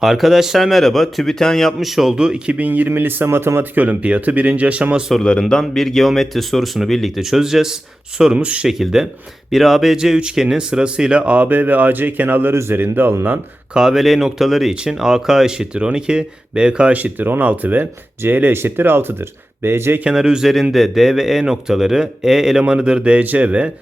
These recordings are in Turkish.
Arkadaşlar merhaba. TÜBİTAK'ın yapmış olduğu 2020 Lise Matematik Olimpiyatı birinci aşama sorularından bir geometri sorusunu birlikte çözeceğiz. Sorumuz şu şekilde. Bir ABC üçgeninin sırasıyla AB ve AC kenarları üzerinde alınan K ve L noktaları için AK eşittir 12, BK eşittir 16 ve CL eşittir 6'dır. BC kenarı üzerinde D ve E noktaları E elemanıdır DC ve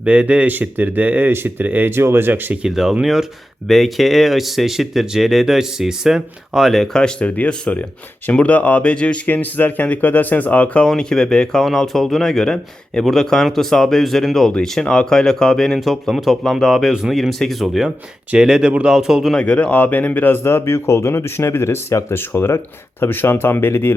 BD eşittir DE eşittir EC olacak şekilde alınıyor. BKE açısı eşittir CLD açısı ise AL kaçtır diye soruyor. Şimdi burada ABC üçgenini çizerken dikkat ederseniz AK 12 ve BK 16 olduğuna göre e, burada K noktası AB üzerinde olduğu için AK ile KB'nin toplamı toplamda AB uzunluğu 28 oluyor. CL de burada 6 olduğuna göre AB'nin biraz daha büyük olduğunu düşünebiliriz yaklaşık olarak. Tabi şu an tam belli değil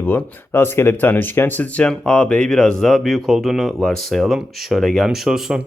bu. Rastgele bir tane üçgen çizeceğim. AB'yi biraz daha büyük olduğunu varsayalım. Şöyle gelmiş olsun.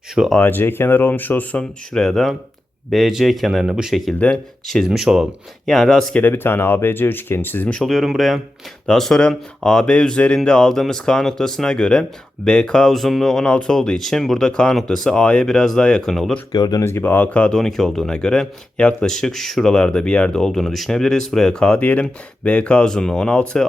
Şu AC kenar olmuş olsun. Şuraya da BC kenarını bu şekilde çizmiş olalım. Yani rastgele bir tane ABC üçgeni çizmiş oluyorum buraya. Daha sonra AB üzerinde aldığımız K noktasına göre BK uzunluğu 16 olduğu için burada K noktası A'ya biraz daha yakın olur. Gördüğünüz gibi AK'da 12 olduğuna göre yaklaşık şuralarda bir yerde olduğunu düşünebiliriz. Buraya K diyelim. BK uzunluğu 16,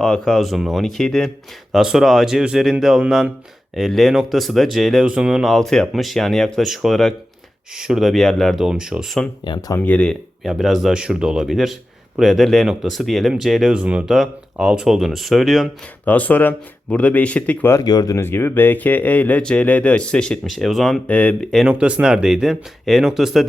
AK uzunluğu 12 idi. Daha sonra AC üzerinde alınan e, L noktası da CL uzunluğunu 6 yapmış. Yani yaklaşık olarak şurada bir yerlerde olmuş olsun. Yani tam yeri ya biraz daha şurada olabilir. Buraya da L noktası diyelim. CL uzunluğu da 6 olduğunu söylüyor. Daha sonra burada bir eşitlik var. Gördüğünüz gibi BKE ile CLD açısı eşitmiş. E o zaman e, E noktası neredeydi? E noktası da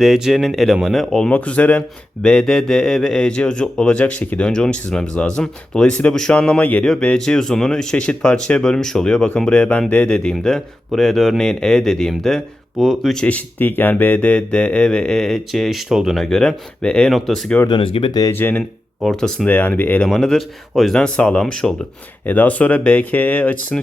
DC'nin elemanı olmak üzere BD, DE ve EC olacak şekilde önce onu çizmemiz lazım. Dolayısıyla bu şu anlama geliyor. BC uzunluğunu 3 eşit parçaya bölmüş oluyor. Bakın buraya ben D dediğimde, buraya da örneğin E dediğimde bu 3 eşitlik yani BD, DE ve EC eşit olduğuna göre ve E noktası gördüğünüz gibi DC'nin ortasında yani bir elemanıdır. O yüzden sağlanmış oldu. E daha sonra BKE açısını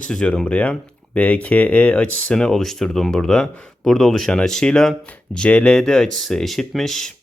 çiziyorum buraya. BKE açısını oluşturdum burada. Burada oluşan açıyla CLD açısı eşitmiş.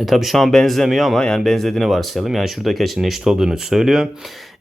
E tabi şu an benzemiyor ama yani benzediğini varsayalım. Yani şuradaki açının eşit olduğunu söylüyor.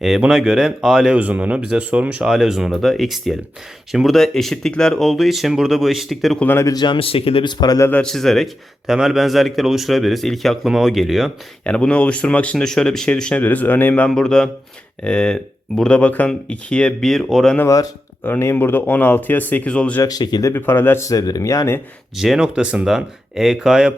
E, buna göre AL uzunluğunu bize sormuş. AL uzunluğuna da x diyelim. Şimdi burada eşitlikler olduğu için burada bu eşitlikleri kullanabileceğimiz şekilde biz paraleller çizerek temel benzerlikler oluşturabiliriz. İlk aklıma o geliyor. Yani bunu oluşturmak için de şöyle bir şey düşünebiliriz. Örneğin ben burada e, burada bakın 2'ye 1 oranı var. Örneğin burada 16'ya 8 olacak şekilde bir paralel çizebilirim. Yani C noktasından EK'ya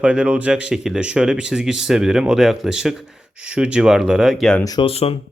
paralel olacak şekilde şöyle bir çizgi çizebilirim. O da yaklaşık şu civarlara gelmiş olsun.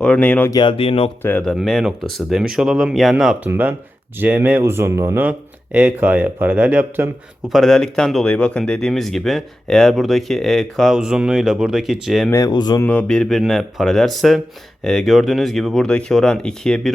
Örneğin o geldiği noktaya da M noktası demiş olalım. Yani ne yaptım ben? CM uzunluğunu EK'ya paralel yaptım. Bu paralellikten dolayı bakın dediğimiz gibi eğer buradaki EK uzunluğuyla buradaki CM uzunluğu birbirine paralelse e, gördüğünüz gibi buradaki oran 2'ye 1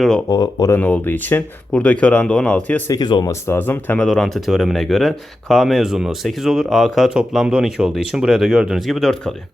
oranı olduğu için buradaki oran da 16'ya 8 olması lazım. Temel orantı teoremine göre KM uzunluğu 8 olur. AK toplamda 12 olduğu için buraya da gördüğünüz gibi 4 kalıyor.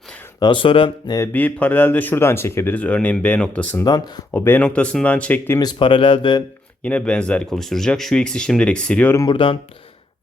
Daha sonra e, bir paralelde şuradan çekebiliriz. Örneğin B noktasından. O B noktasından çektiğimiz paralelde Yine benzerlik oluşturacak. Şu x'i şimdilik siliyorum buradan.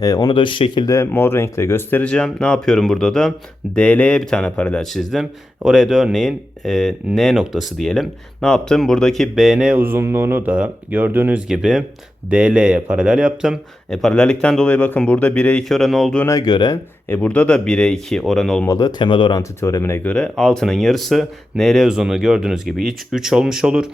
Ee, onu da şu şekilde mor renkle göstereceğim. Ne yapıyorum burada da? DL'ye bir tane paralel çizdim. Oraya da örneğin e, N noktası diyelim. Ne yaptım? Buradaki BN uzunluğunu da gördüğünüz gibi DL'ye paralel yaptım. E, paralellikten dolayı bakın burada 1'e 2 oran olduğuna göre e, burada da 1'e 2 oran olmalı. Temel orantı teoremine göre. Altının yarısı NL uzunluğu gördüğünüz gibi 3, 3 olmuş olur.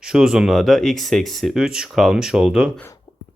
Şu uzunluğa da x eksi 3 kalmış oldu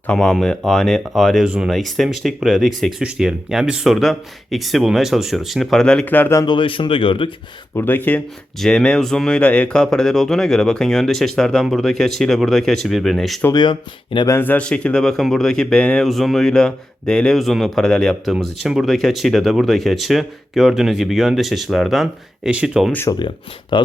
tamamı AN, AR uzunluğuna x demiştik. Buraya da x eksi 3 diyelim. Yani biz soruda x'i bulmaya çalışıyoruz. Şimdi paralelliklerden dolayı şunu da gördük. Buradaki CM uzunluğuyla EK paralel olduğuna göre bakın yöndeş açılardan buradaki açıyla buradaki açı birbirine eşit oluyor. Yine benzer şekilde bakın buradaki BN uzunluğuyla DL uzunluğu paralel yaptığımız için buradaki açıyla da buradaki açı gördüğünüz gibi yöndeş açılardan eşit olmuş oluyor. Daha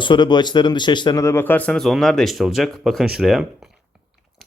sonra bu açıların dış açılarına da bakarsanız onlar da eşit olacak. Bakın şuraya.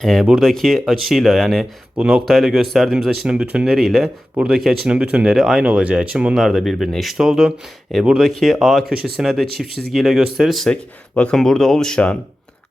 E, buradaki açıyla yani bu noktayla gösterdiğimiz açının bütünleriyle buradaki açının bütünleri aynı olacağı için bunlar da birbirine eşit oldu. E, buradaki A köşesine de çift çizgiyle gösterirsek bakın burada oluşan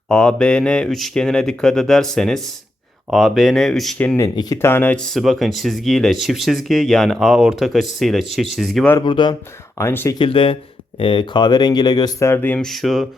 ABN üçgenine dikkat ederseniz ABN üçgeninin iki tane açısı bakın çizgiyle çift çizgi yani A ortak açısıyla çift çizgi var burada. Aynı şekilde e, kahverengiyle gösterdiğim şu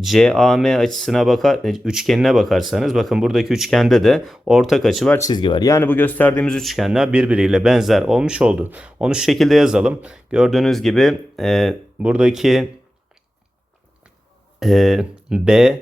CAM açısına bakar, e, üçgenine bakarsanız bakın buradaki üçgende de ortak açı var, çizgi var. Yani bu gösterdiğimiz üçgenler birbiriyle benzer olmuş oldu. Onu şu şekilde yazalım. Gördüğünüz gibi e, buradaki e, B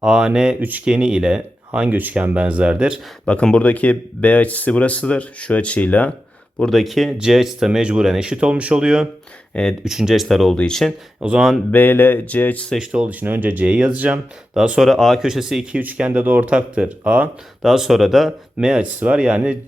AN üçgeni ile hangi üçgen benzerdir? Bakın buradaki B açısı burasıdır. Şu açıyla buradaki C açısı mecburen eşit olmuş oluyor. E, üçüncü açılar olduğu için. O zaman B ile C açısı eşit olduğu için önce C'yi yazacağım. Daha sonra A köşesi iki üçgende de ortaktır A. Daha sonra da M açısı var. Yani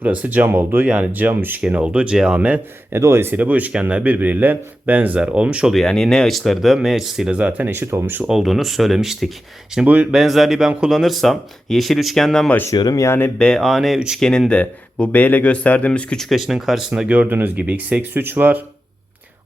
Burası cam oldu. Yani cam üçgeni oldu. CAM. E, dolayısıyla bu üçgenler birbiriyle benzer olmuş oluyor. Yani N açıları da M açısıyla zaten eşit olmuş olduğunu söylemiştik. Şimdi bu benzerliği ben kullanırsam yeşil üçgenden başlıyorum. Yani BAN üçgeninde bu B ile gösterdiğimiz küçük açının karşısında gördüğünüz gibi x eksi 3 var.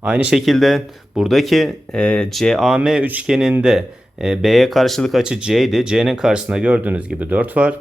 Aynı şekilde buradaki e, CAM üçgeninde e, B'ye karşılık açı C'ydi. C'nin karşısında gördüğünüz gibi 4 var.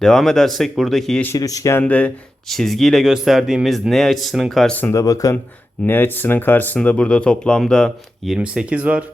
Devam edersek buradaki yeşil üçgende çizgiyle gösterdiğimiz N açısının karşısında bakın N açısının karşısında burada toplamda 28 var.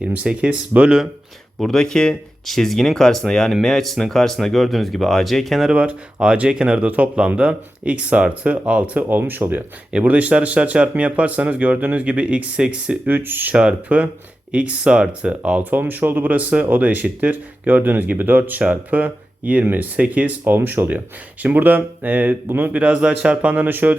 28 bölü buradaki çizginin karşısında yani M açısının karşısında gördüğünüz gibi AC kenarı var. AC kenarı da toplamda x artı 6 olmuş oluyor. E burada işler dışlar çarpımı yaparsanız gördüğünüz gibi x eksi 3 çarpı x artı 6 olmuş oldu burası. O da eşittir. Gördüğünüz gibi 4 çarpı 28 olmuş oluyor. Şimdi burada e, bunu biraz daha çarpanlarına şöyle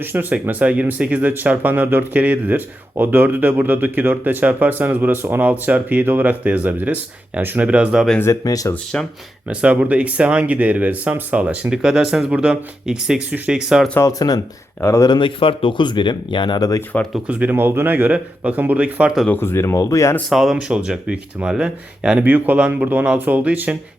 düşünürsek mesela 28'de çarpanlar 4 kere 7'dir. O 4'ü de buradaki 4 ile çarparsanız burası 16 çarpı 7 olarak da yazabiliriz. Yani şuna biraz daha benzetmeye çalışacağım. Mesela burada x'e hangi değeri verirsem sağlar. Şimdi dikkat ederseniz burada x eksi 3 ile x artı 6'nın aralarındaki fark 9 birim. Yani aradaki fark 9 birim olduğuna göre bakın buradaki fark da 9 birim oldu. Yani sağlamış olacak büyük ihtimalle. Yani büyük olan burada 16 olduğu için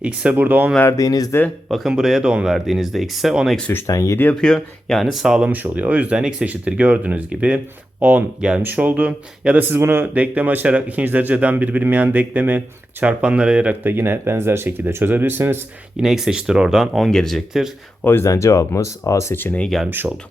x'e burada 10 verdiğinizde bakın buraya da 10 verdiğinizde x'e 10 eksi 3'ten 7 yapıyor. Yani sağlamış oluyor. O yüzden x eşittir gördüğünüz gibi 10 gelmiş oldu. Ya da siz bunu denkleme açarak ikinci dereceden bir bilinmeyen denklemi çarpanlara ayarak da yine benzer şekilde çözebilirsiniz. Yine x eşittir oradan 10 gelecektir. O yüzden cevabımız A seçeneği gelmiş oldu.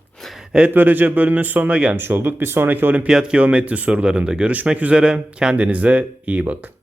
Evet böylece bölümün sonuna gelmiş olduk. Bir sonraki olimpiyat geometri sorularında görüşmek üzere. Kendinize iyi bakın.